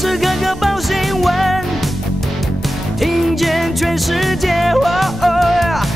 时刻刻报新闻，听见全世界，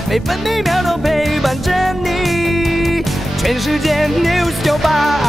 每分每秒都陪伴着你。全世界 news 九八。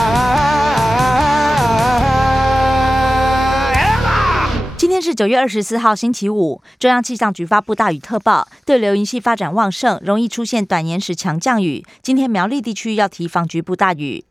今天是九月二十四号，星期五。中央气象局发布大雨特报，对流云系发展旺盛，容易出现短延时强降雨。今天苗栗地区要提防局部大雨。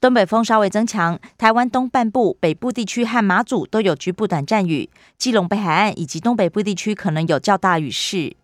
东北风稍微增强，台湾东半部、北部地区和马祖都有局部短暂雨，基隆北海岸以及东北部地区可能有较大雨势。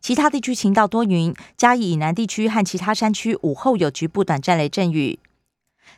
其他地区晴到多云，嘉义以南地区和其他山区午后有局部短暂雷阵雨。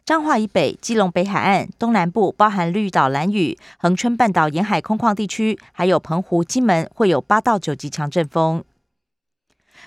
彰化以北、基隆北海岸、东南部包含绿岛、蓝屿、恒春半岛沿海空旷地区，还有澎湖、金门会有八到九级强阵风。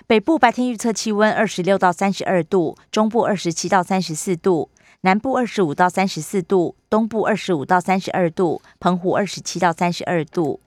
北部白天预测气温二十六到三十二度，中部二十七到三十四度。南部二十五到三十四度，东部二十五到三十二度，澎湖二十七到三十二度。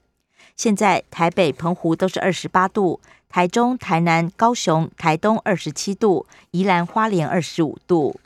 现在台北、澎湖都是二十八度，台中、台南、高雄、台东二十七度，宜兰花莲二十五度。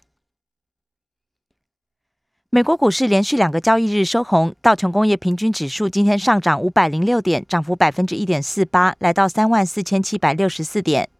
美国股市连续两个交易日收红，道琼工业平均指数今天上涨五百零六点，涨幅百分之一点四八，来到三万四千七百六十四点。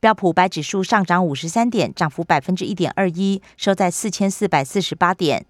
标普白指数上涨五十三点，涨幅百分之一点二一，收在四千四百四十八点。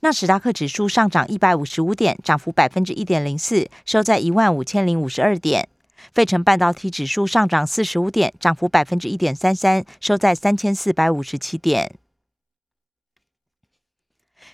纳斯达克指数上涨一百五十五点，涨幅百分之一点零四，收在一万五千零五十二点。费城半导体指数上涨四十五点，涨幅百分之一点三三，收在三千四百五十七点。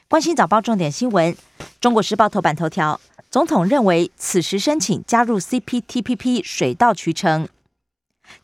关心早报重点新闻，《中国时报》头版头条：总统认为此时申请加入 CPTPP 水到渠成。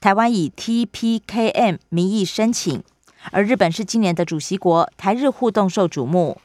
台湾以 TPKM 名义申请，而日本是今年的主席国，台日互动受瞩目。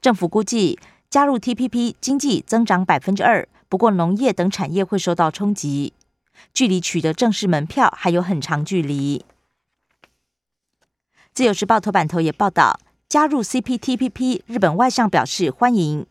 政府估计加入 TPP 经济增长百分之二，不过农业等产业会受到冲击，距离取得正式门票还有很长距离。自由时报头版头也报道，加入 CPTPP，日本外相表示欢迎。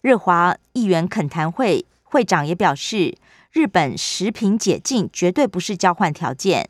日华议员恳谈会会长也表示。日本食品解禁绝对不是交换条件。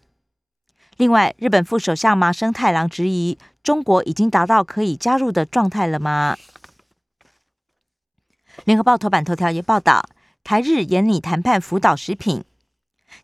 另外，日本副首相麻生太郎质疑中国已经达到可以加入的状态了吗？联合报头版头条也报道，台日严拟谈判辅导食品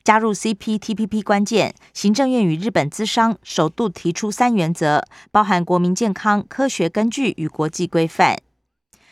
加入 CPTPP 关键，行政院与日本资商首度提出三原则，包含国民健康、科学根据与国际规范，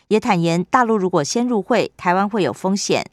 也坦言大陆如果先入会，台湾会有风险。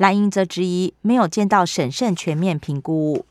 蓝营则质疑没有见到审慎全面评估。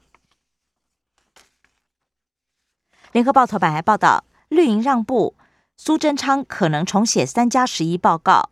联合报头版还报道，绿营让步，苏贞昌可能重写三加十一报告，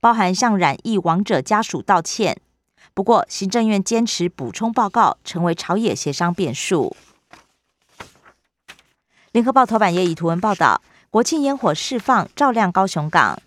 包含向染疫亡者家属道歉。不过，行政院坚持补充报告，成为朝野协商变数。联合报头版也以图文报道，国庆烟火释放照亮高雄港。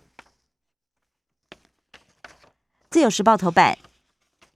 自由时报头版。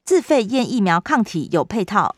自费验疫苗抗体有配套，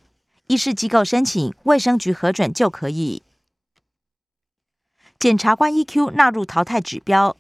医师机构申请，卫生局核准就可以。检察官 EQ 纳入淘汰指标，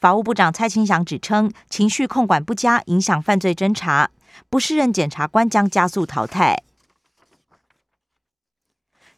法务部长蔡清祥指称情绪控管不佳，影响犯罪侦查，不适任检察官将加速淘汰。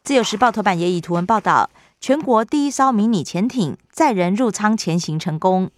自由时报头版也以图文报道，全国第一艘迷你潜艇载人入舱前行成功。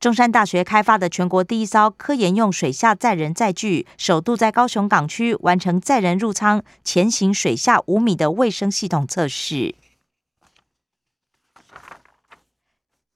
中山大学开发的全国第一艘科研用水下载人载具，首度在高雄港区完成载人入舱前行水下五米的卫生系统测试。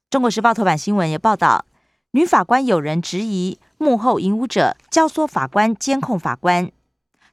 中国时报头版新闻也报道，女法官有人质疑幕后引武者教唆法官监控法官。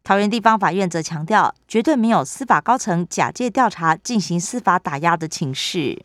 桃园地方法院则强调，绝对没有司法高层假借调查进行司法打压的情势。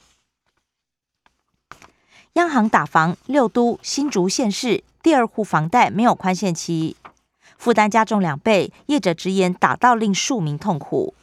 央行打房，六都新竹县市第二户房贷没有宽限期，负担加重两倍，业者直言打到令庶民痛苦。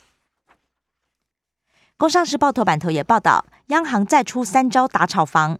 工商时报头版头也报道，央行再出三招打炒房，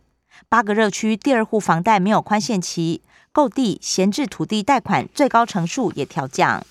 八个热区第二户房贷没有宽限期，购地闲置土地贷款最高成数也调降。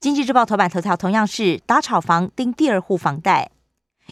经济日报头版头条同样是打炒房盯第二户房贷，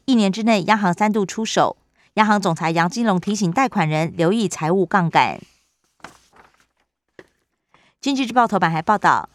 一年之内央行三度出手。央行总裁杨金龙提醒贷款人留意财务杠杆。经济日报头版还报道，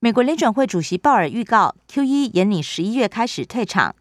美国联准会主席鲍尔预告 Q 一延拟十一月开始退场。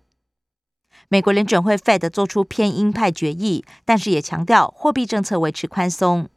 美国联准会 Fed 做出偏鹰派决议，但是也强调货币政策维持宽松。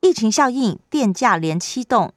疫情效应，电价连七动。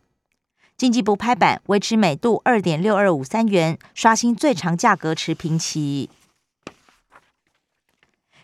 经济部拍板维持每度二点六二五三元，刷新最长价格持平期。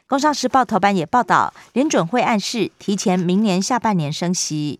工商时报头版也报道，联准会暗示提前明年下半年升息。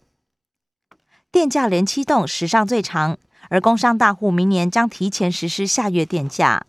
电价连七动，史上最长，而工商大户明年将提前实施下月电价。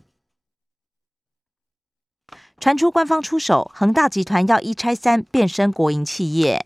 传出官方出手，恒大集团要一拆三变身国营企业。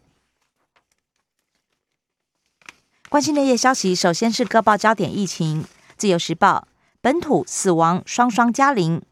关心内页消息，首先是各报焦点疫情。自由时报本土死亡双双加零，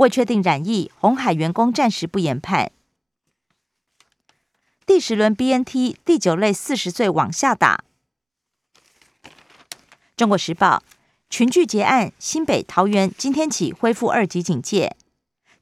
未确定染疫，红海员工暂时不研判。第十轮 BNT 第九类四十岁往下打。中国时报群聚结案，新北桃园今天起恢复二级警戒。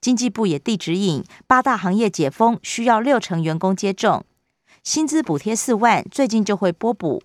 经济部也递指引，八大行业解封需要六成员工接种，薪资补贴四万，最近就会拨补。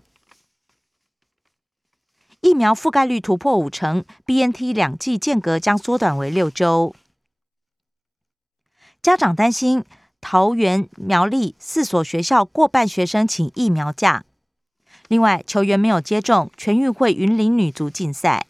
疫苗覆盖率突破五成，BNT 两剂间隔将缩短为六周。家长担心桃园苗栗四所学校过半学生请疫苗假。另外，球员没有接种，全运会云林女足禁赛。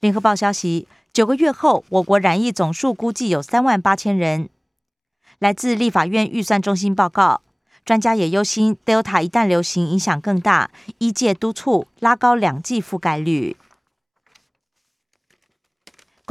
联合报消息，九个月后，我国染疫总数估计有三万八千人。来自立法院预算中心报告。专家也忧心，Delta 一旦流行，影响更大。一届督促拉高两剂覆盖率。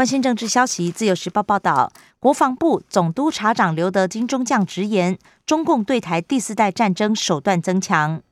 关心政治消息，《自由时报》报道，国防部总督察长刘德金中将直言，中共对台第四代战争手段增强。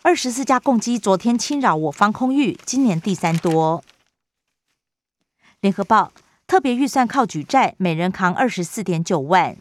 二十四架共机昨天侵扰我方空域，今年第三多。联合报特别预算靠举债，每人扛二十四点九万。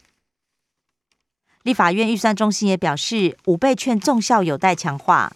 立法院预算中心也表示，五倍券纵效有待强化。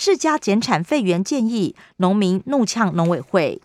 世家减产废园建议，农民怒呛农委会。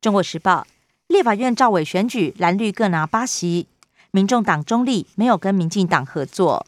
中国时报，立法院赵委选举蓝绿各拿八席，民众党中立，没有跟民进党合作。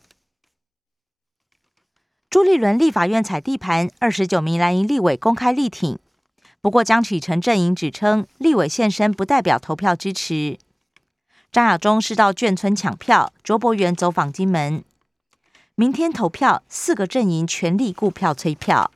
朱立伦立法院踩地盘，二十九名蓝营立委公开力挺，不过江启臣阵营指称，立委现身不代表投票支持。张亚中是到眷村抢票，卓博元走访金门。明天投票，四个阵营全力顾票催票。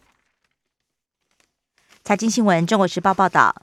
财经新闻，中国时报报道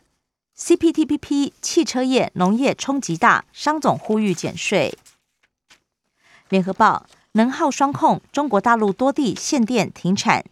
：CPTPP 汽车业、农业冲击大，商总呼吁减税。联合报能耗双控，中国大陆多地限电停产，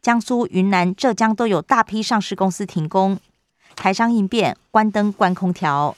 江苏、云南、浙江都有大批上市公司停工，台商应变，关灯关空调。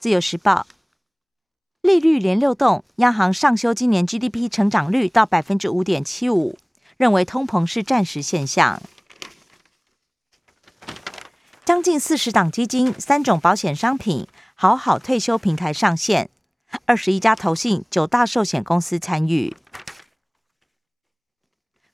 自由时报，利率连六动，央行上修今年 GDP 成长率到百分之五点七五，认为通膨是暂时现象。将近四十档基金、三种保险商品，好好退休平台上线，二十一家投信、九大寿险公司参与。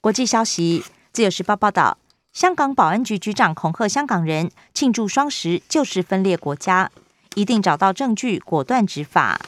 国际消息，自由时报报道，香港保安局局长恐吓香港人，庆祝双十就是分裂国家。一定找到证据，果断执法。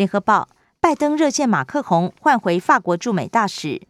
联合报：拜登热线马克宏换回法国驻美大使。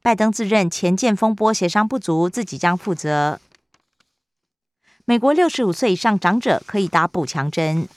拜登自认前建风波协商不足，自己将负责。美国六十五岁以上长者可以打补强针。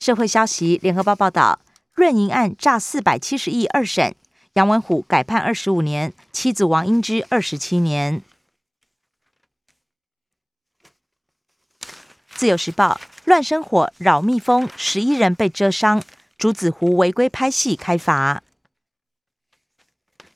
社会消息：联合报报道，润银案诈四百七十亿二审，杨文虎改判二十五年，妻子王英之二十七年。自由时报乱生火扰蜜蜂，十一人被蛰伤。竹子湖违规拍戏开罚。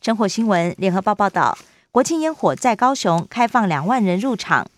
生活新闻，联合报报道，国庆烟火在高雄开放两万人入场，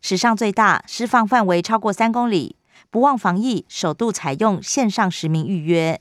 史上最大，释放范围超过三公里。不忘防疫，首度采用线上实名预约。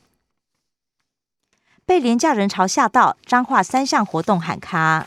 被廉价人潮吓到，彰化三项活动喊卡。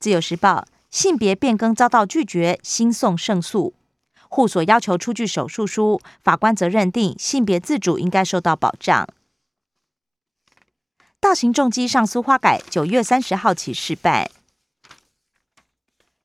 自由时报。性别变更遭到拒绝，新送胜诉。户所要求出具手术书，法官则认定性别自主应该受到保障。大型重机上苏花改九月三十号起试办。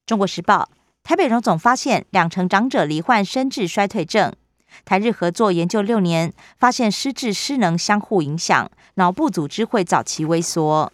中国时报台北荣总发现两成长者罹患身智衰退症，台日合作研究六年，发现失智失能相互影响，脑部组织会早期萎缩。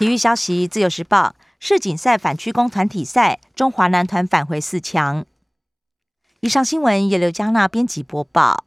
体育消息：自由时报世锦赛反曲弓团体赛，中华男团返回四强。以上新闻由刘嘉娜编辑播报。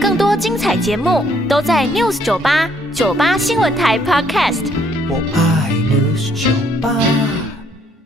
更多精彩节目都在 News 九八九八新闻台 Podcast。我爱 News 酒吧。